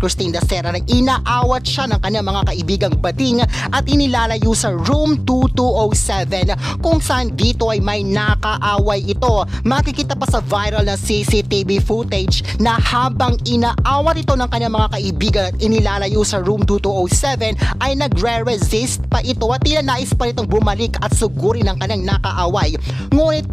Christine Dacera na inaawat siya ng kanyang mga kaibigang bading at inilalayo sa room 2207 kung saan dito ay may nakaaway ito. Makikita pa sa viral na CCTV footage na habang inaawat ito ng kanyang mga kaibigan at inilalayo sa room 2207 ay nagre-resist pa ito at tila nais pa nitong bumalik at sugurin ang kanyang nakaaway. Ngunit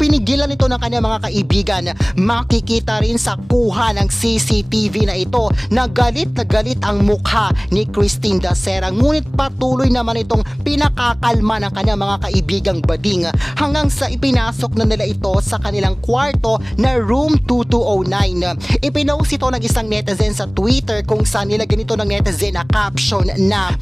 pinigilan ito ng kanyang mga kaibigan. Makikita rin sa kuha ng CCTV na ito na galit na galit ang mukha ni Christine Dacera. Ngunit patuloy naman itong pinakakalma ng kanyang mga kaibigang bading hanggang sa ipinasok na nila ito sa kanilang kwarto na room 2209. Ipinost ito ng isang netizen sa Twitter kung saan nilagyan ito ng netizen na caption na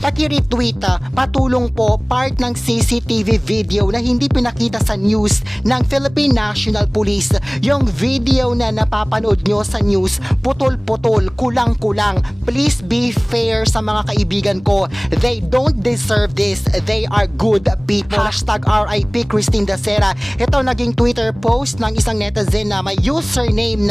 pakiretweet patulong po part ng CCTV video na hindi pinakita sa news ng Philippine National Police. Yung video na napapanood nyo sa news, putol-putol, kulang-kulang. Please be fair sa mga kaibigan ko. They don't deserve this. They are good people. Hashtag RIP Christine Dacera. Ito naging Twitter post ng isang netizen na may username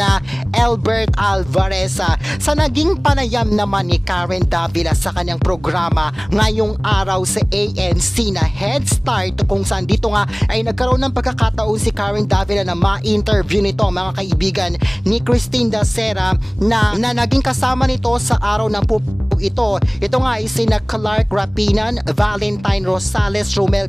na Albert Alvarez. Sa naging panayam naman ni Karen Davila sa kanyang programa ngayong araw sa ANC na Head Start kung saan dito nga ay nagkaroon ng pagkakataon si Karen Davila na ma-interview nito mga kaibigan ni Christine Dacera na, na naging kasama nito sa araw ng pup ito. Ito nga ay sina Clark Rapinan, Valentine Rosales, Romel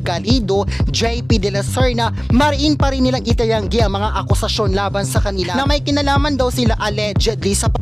Galido, JP De La Serna, mariin pa rin nilang itayanggi ang mga akusasyon laban sa kanila na may kinalaman daw sila allegedly sa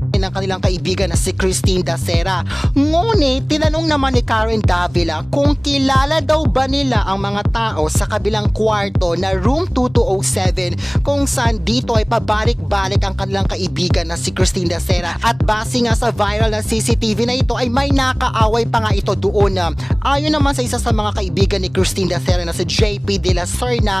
ng kanilang kaibigan na si Christine Dacera. Ngunit, tinanong naman ni Karen Davila kung kilala daw ba nila ang mga tao sa kabilang kwarto na room 2207 kung saan dito ay pabalik-balik ang kanilang kaibigan na si Christine Dacera. At base nga sa viral na CCTV na ito ay may nakaaway pa nga ito doon. Ayon naman sa isa sa mga kaibigan ni Christine Dacera na si JP De La Serna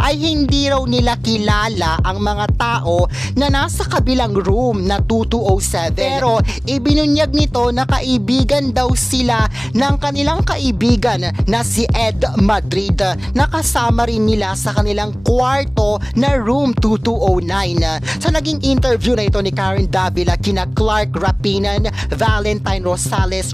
ay hindi raw nila kilala ang mga tao na nasa kabilang room na 2207 pero ibinunyag nito na kaibigan daw sila ng kanilang kaibigan na si Ed Madrid na kasama rin nila sa kanilang kwarto na room 2209. Sa naging interview na ito ni Karen Davila kina Clark Rapinan, Valentine Rosales,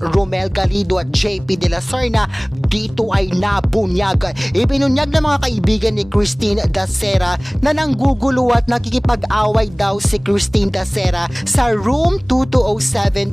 Romel Galido at JP De La Serna dito ay nabunyag. Ibinunyag ng mga kaibigan ni Christine Dacera na nanggugulo at nakikipag-away daw si Christine Dacera sa room 2207 dahil